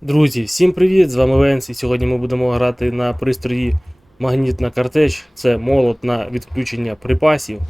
Друзі, всім привіт! З вами Венс, і сьогодні ми будемо грати на пристрої магнітна картеч. Це молот на відключення припасів.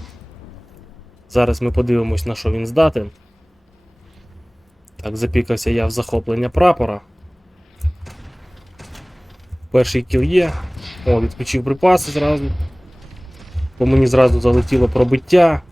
Зараз ми подивимось, на що він здатен. Так, запікався я в захоплення прапора. Перший кіл є. О, відключив припаси зразу. По мені зразу залетіло пробиття.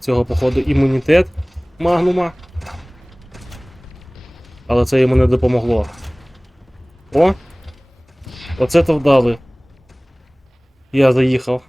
Цього, походу, імунітет магнума. Але це йому не допомогло. О! Оце то вдали. Я заїхав.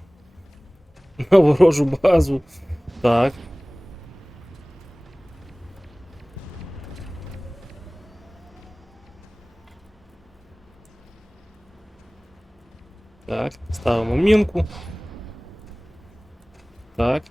На ворожу базу. Так. Так, ставимо мінку. Так.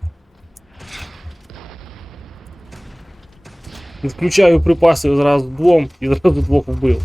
Відключаю припаси зразу двом і зразу двох вбив.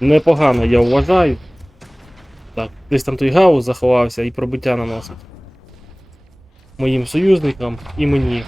Непогано, я вважаю. Так, десь там той гаус заховався і пробиття наносить. Моїм союзникам і мені.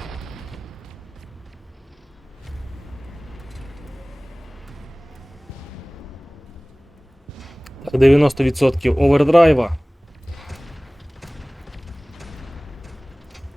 Так, 90% овердрайва.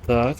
Так.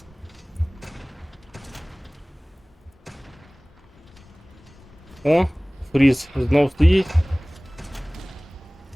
О, фріз знов стоїть.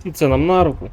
І це нам на руку.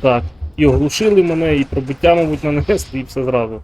Так, і оглушили мене, і пробиття, мабуть, нанесли, і все зразу.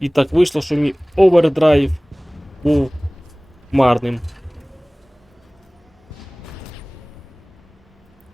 І так вийшло, що мій овердрайв був марним.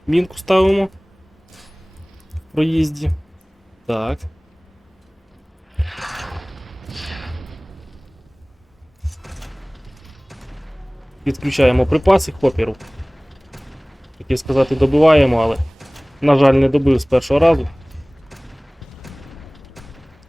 Мінку ставимо в проїзді. Так. Відключаємо припаси хопіру. Хотів сказати, добиваємо, але, на жаль, не добив з першого разу.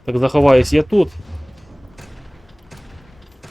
Так, заховаюсь я тут.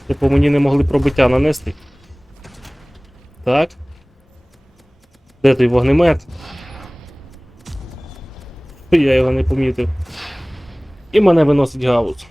Типу мені не могли пробиття нанести. Так. Де той вогнемет? Я його не помітив. І мене виносить гаус.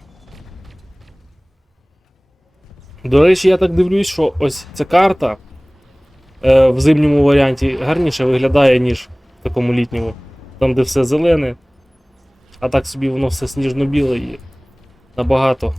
До речі, я так дивлюсь, що ось ця карта е, в зимньому варіанті гарніше виглядає, ніж в такому літньому. Там, де все зелене. А так собі воно все сніжно-біле і набагато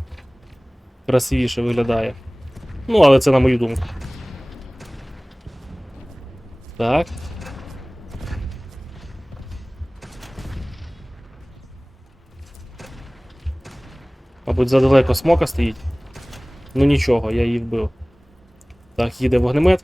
красивіше виглядає. Ну, але це на мою думку. Так. Мабуть, задалеко смока стоїть. Ну нічого, я її вбив. Так, їде вогнемет.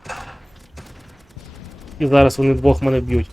І зараз вони двох мене б'ють.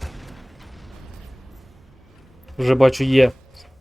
Вже бачу, є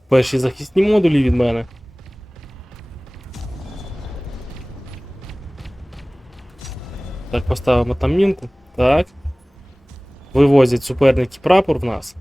перші захисні модулі від мене. Так, поставимо там мінку. Так. Вивозять суперники прапор в нас.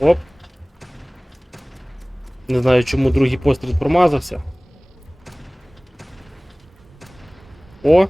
Оп. Не знаю, чому другий постріл промазався. О!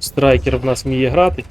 Страйкер в нас вміє грати.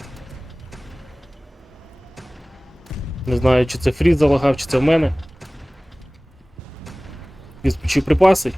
Не знаю, чи це фріз залагав, чи це в мене. Відключив припаси.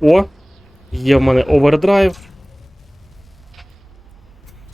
О! Є в мене овердрайв.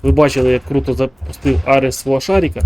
Ви бачили, як круто запустив Арес свого шарика.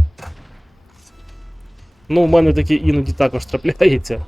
Ну, в мене таке іноді також трапляється.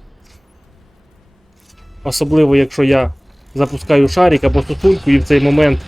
Особливо, якщо я запускаю шарик або сосульку і в цей момент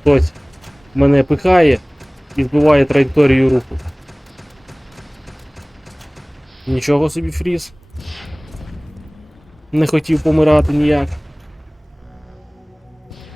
хтось мене пихає і збиває траєкторію руху. Нічого собі фріз. Не хотів помирати ніяк.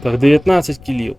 Так, 19 кілів.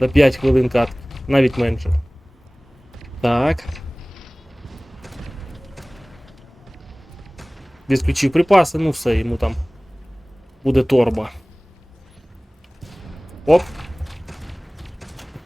За 5 хвилин катки. Навіть менше. Так. Відключив припаси, ну все, йому там буде торба. Оп.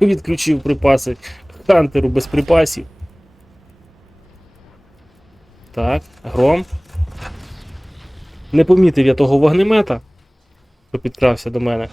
Відключив припаси Хантеру без припасів. Так, гром. Не помітив я того вогнемета, що підкрався до мене.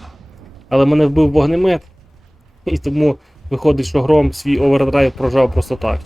Але мене вбив вогнемет. І тому виходить, що гром свій овердрайв прожав просто так.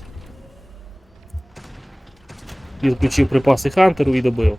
Відключив припаси Хантеру і добив.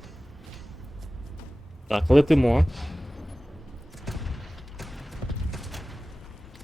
Так, летимо.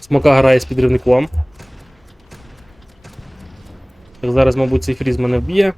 Смока грає з підривником. Так, зараз, мабуть, цей фріз мене вб'є.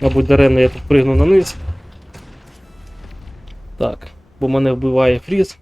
Мабуть, даремно я тут пригнув на низ. Так, бо мене вбиває фріз.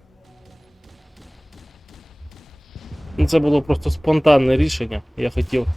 Це було просто спонтанне рішення. Я хотів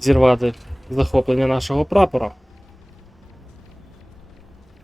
зірвати захоплення нашого прапора.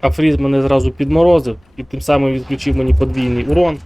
А фріз мене зразу підморозив і тим самим відключив мені подвійний урон.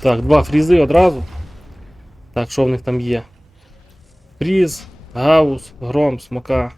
Так, два фрізи одразу. Так, що в них там є? Фріз, гаус, гром, смока.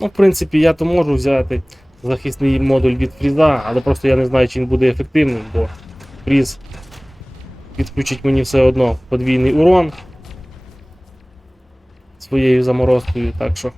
Ну, в принципі, я то можу взяти захисний модуль від фріза, але просто я не знаю, чи він буде ефективним, бо фріз відключить мені все одно подвійний урон своєю заморозкою, так що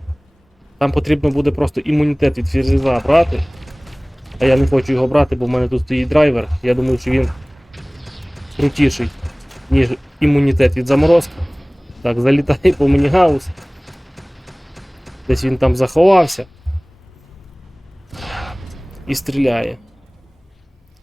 там потрібно буде просто імунітет від фріза брати. А я не хочу його брати, бо в мене тут стоїть драйвер. Я думаю, що він крутіший, ніж імунітет від заморозки. Так, залітає по мені гаус. Десь він там заховався. І стріляє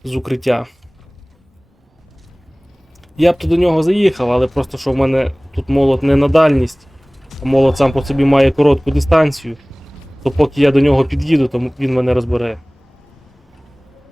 з укриття. Я б то до нього заїхав, але просто що в мене тут молот не на дальність, а молот сам по собі має коротку дистанцію, то поки я до нього під'їду, то він мене розбере.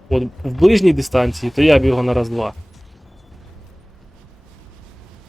От в ближній дистанції, то я б його на раз-два.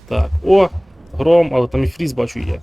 Так, о, гром, але там і фріз бачу є.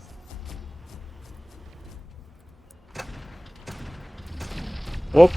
Оп.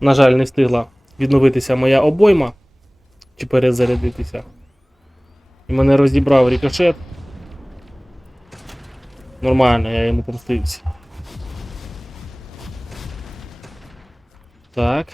На жаль, не встигла відновитися моя обойма чи перезарядитися. І мене розібрав рикошет. Нормально, я йому помстився. Так.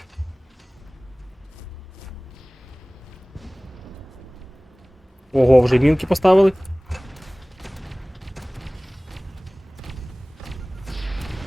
Ого, вже мінки поставили.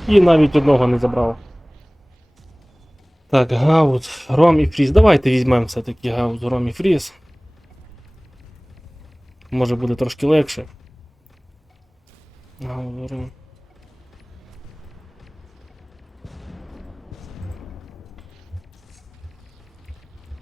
І навіть одного не забрав. Так, гаут, ром і фріз. Давайте візьмемо все-таки гаут, ром і фріз. Може буде трошки легше. Гаут, ром.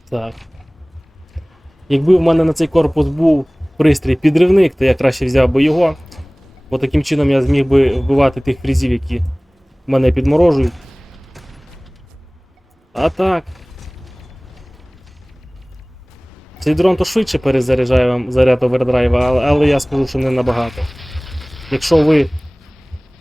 Так. Якби в мене на цей корпус був пристрій підривник, то я краще взяв би його. Бо таким чином я зміг би вбивати тих фрізів, які мене підморожують. А так. Цей дрон то швидше перезаряджає вам заряд овердрайва, але, але я скажу, що не набагато. Якщо ви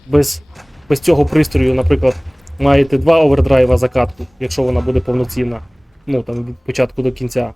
без, без цього пристрою, наприклад, маєте два овердрайва закатку, якщо вона буде повноцінна, ну там від початку до кінця,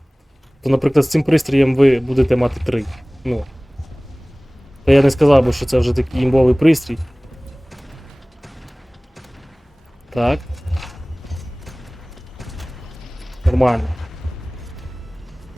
то, наприклад, з цим пристроєм ви будете мати три. Ну. То я не сказав би, що це вже такий імбовий пристрій. Так. Нормально.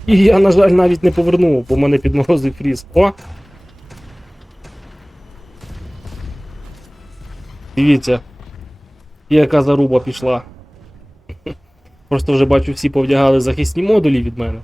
І я, на жаль, навіть не повернув, бо в мене підморозив фріз. О! Дивіться, яка заруба пішла. Просто вже бачу, всі повдягали захисні модулі від мене.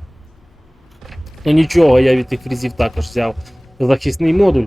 Ну нічого, я від тих фрізів також взяв захисний модуль.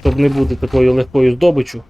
Щоб не бути такою легкою здобичю.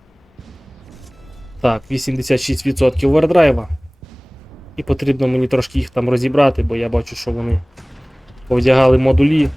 Так, 86% овердрайва. І потрібно мені трошки їх там розібрати, бо я бачу, що вони повдягали модулі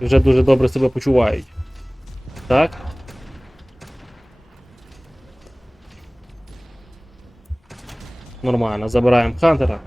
і вже дуже добре себе почувають. Так. Нормально, забираємо Хантера.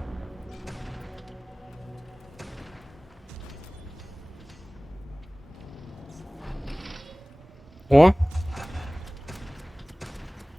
О!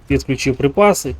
Підключив припаси.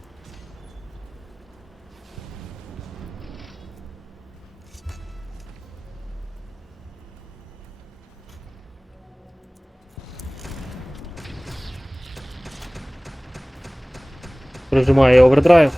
Прижимає овердрайв.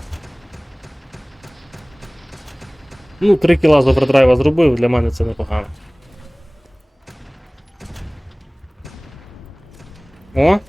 Ну, 3 кіла з овердрайва зробив, для мене це непогано. О!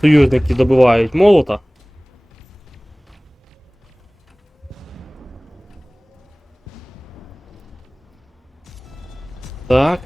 Союзники добивають молота. Так.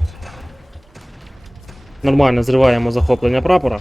Нормально зриваємо захоплення прапора.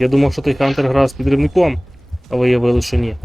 Я думав, що той Хантер грав з підривником, а виявили, що ні.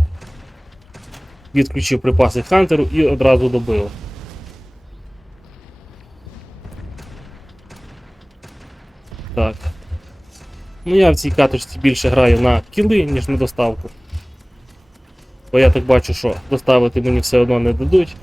Відключив припаси Хантеру і одразу добив. Так. Ну я в цій каточці більше граю на кіли, ніж на доставку. Бо я так бачу, що доставити мені все одно не дадуть.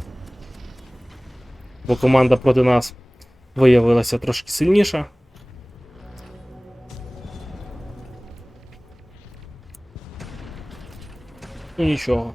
Бо команда проти нас виявилася трошки сильніша. Ну нічого.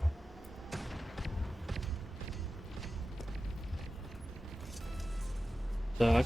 Так.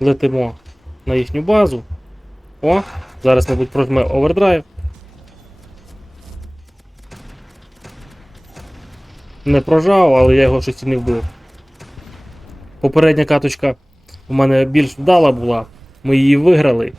Летимо на їхню базу. О, зараз, мабуть, прожме овердрайв. Не прожав, але я його щось і не вбив. Попередня каточка у мене більш вдала була. Ми її виграли.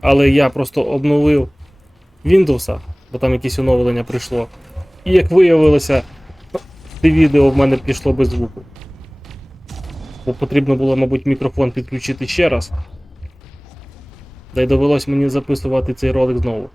Але я просто обновив Windows, бо там якесь оновлення прийшло. І як виявилося, те відео в мене пішло без звуку. Бо потрібно було, мабуть, мікрофон підключити ще раз. Та й довелось мені записувати цей ролик знову.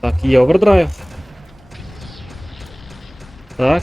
Так, є овердрайв. Так.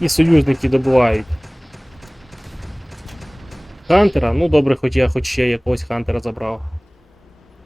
І союзники добувають. Хантера. Ну добре, хоч я хоч ще якогось Хантера забрав.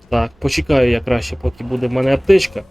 Так, почекаю я краще, поки буде в мене аптечка.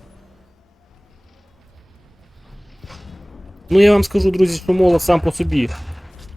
Ну я вам скажу, друзі, що молот сам по собі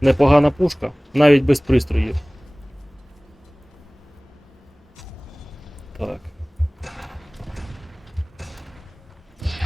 непогана пушка, навіть без пристроїв. Так.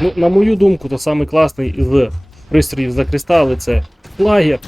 Ну, на мою думку, то самий класний з пристроїв за кристали це флагер.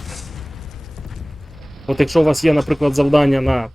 От якщо у вас є, наприклад, завдання на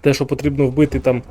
те, що потрібно вбити там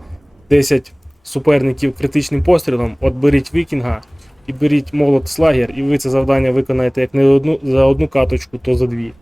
10 суперників критичним пострілом, от беріть вікінга і беріть молот слагер, і ви це завдання виконаєте як не одну, за одну каточку, то за дві.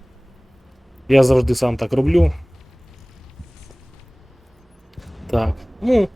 Я завжди сам так роблю. Так, ну.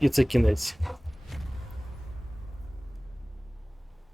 І це кінець.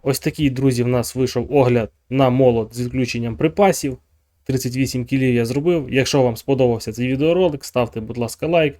Ось такий, друзі, в нас вийшов огляд на молот з відключенням припасів. 38 кілів я зробив. Якщо вам сподобався цей відеоролик, ставте, будь ласка, лайк,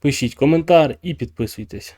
пишіть коментар і підписуйтесь.